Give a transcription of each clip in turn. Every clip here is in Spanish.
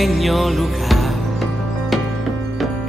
pequeño lugar,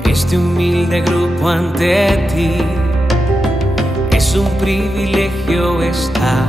este humilde grupo ante ti. Es un privilegio estar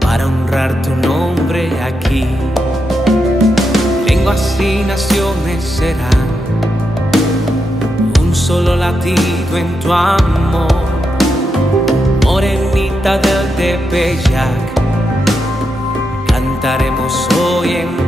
para honrar tu nombre aquí. Lenguas y naciones serán un solo latido en tu amor, morenita del Tepeyac cantaremos hoy en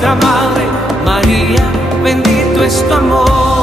nuestra madre, María, bendito es tu amor.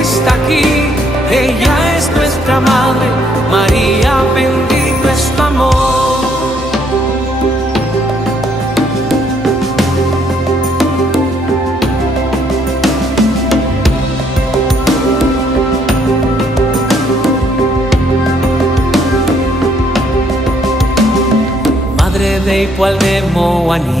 De Ipualnemoani,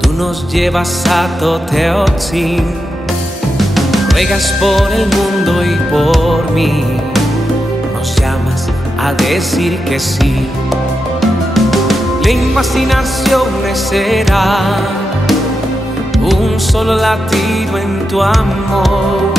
tú nos llevas a Toteotzin ruegas por el mundo y por mí, nos llamas a decir que sí. Lenguas y naciones será un solo latido en tu amor.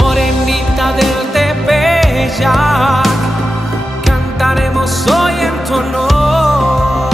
Morenita del Tepeyac, cantaremos hoy en tu honor.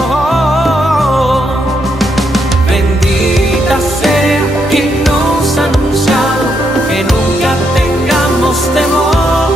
Bendita sea quien nos ha anunciado que nunca tengamos temor.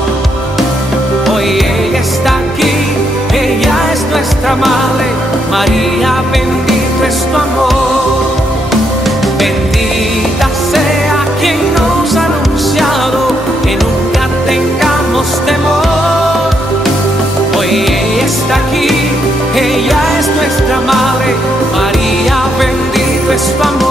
Hoy ella está aquí, ella es nuestra madre, María, bendito es tu amor. Bendita sea quien nos ha anunciado que nunca tengamos temor.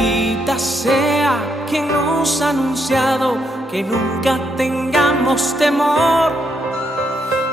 Bendita sea quien nos ha anunciado que nunca tengamos temor.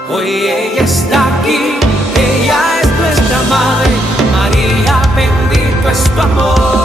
Hoy ella está aquí, ella es nuestra madre, María, bendito es tu amor.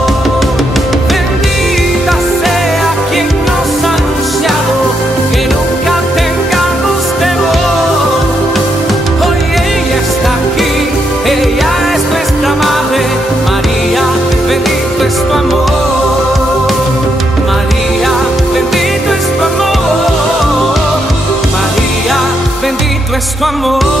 Es tu amor.